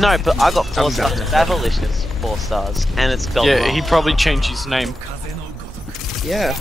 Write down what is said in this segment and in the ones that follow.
No, but I got four stars. done. Bavalicious, four stars, and it's gone. Yeah, wrong. he probably changed his name. Yeah.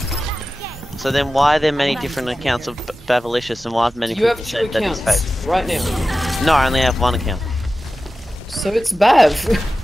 So then why are there many different accounts of B- Bavalicious and why have many You people have said that he's fake? right now. No, I only have one account. So it's Bav.